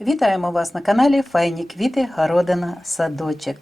Вітаємо вас на каналі Файні квіти, городина, садочок.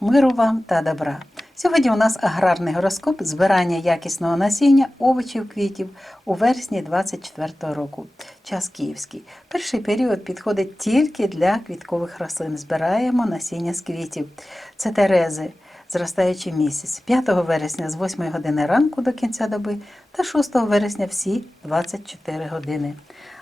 Миру вам та добра. Сьогодні у нас аграрний гороскоп збирання якісного насіння овочів квітів у вересні 2024 року. Час київський. Перший період підходить тільки для квіткових рослин. Збираємо насіння з квітів. Це терези. Зростаючий місяць 5 вересня з 8 години ранку до кінця доби та 6 вересня всі 24 години.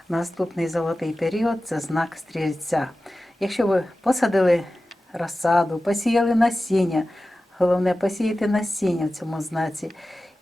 Наступний золотий період це знак стрільця. Якщо ви посадили розсаду, посіяли насіння, головне посіяти насіння в цьому знаці.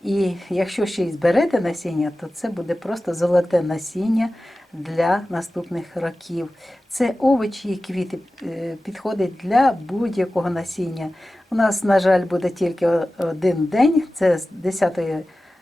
І якщо ще й зберете насіння, то це буде просто золоте насіння для наступних років. Це овочі і квіти е, підходять для будь-якого насіння. У нас, на жаль, буде тільки один день, це з 10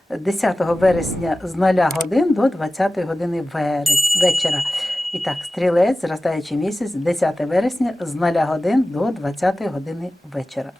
10 вересня з 0 годин до 20 години вечора. І так, стрілець, зростаючий місяць, 10 вересня з 0 годин до 20 години вечора.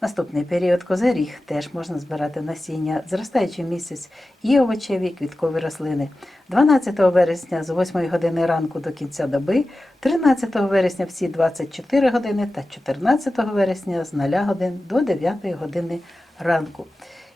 Наступний період козиріг теж можна збирати насіння, зростаючий місяць і овочеві, і квіткові рослини. 12 вересня з 8 години ранку до кінця доби, 13 вересня всі 24 години та 14 вересня з 0 годин до 9 години ранку.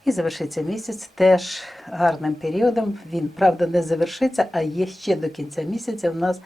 І завершиться місяць теж гарним періодом. Він, правда, не завершиться, а є ще до кінця місяця. У нас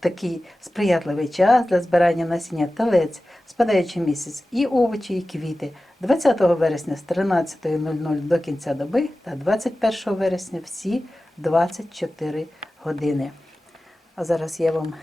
такий сприятливий час для збирання насіння телець, спадаючий місяць і овочі, і квіти. 20 вересня з 13.00 до кінця доби та 21 вересня всі 24 години. А зараз я вам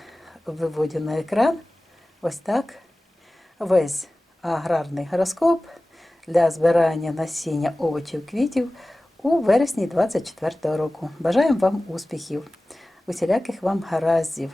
виводю на екран ось так весь аграрний гороскоп для збирання насіння овочів квітів у вересні 24 року. Бажаємо вам успіхів, усіляких вам гараздів,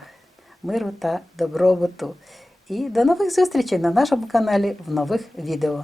миру та добробуту. І до нових зустрічей на нашому каналі в нових відео.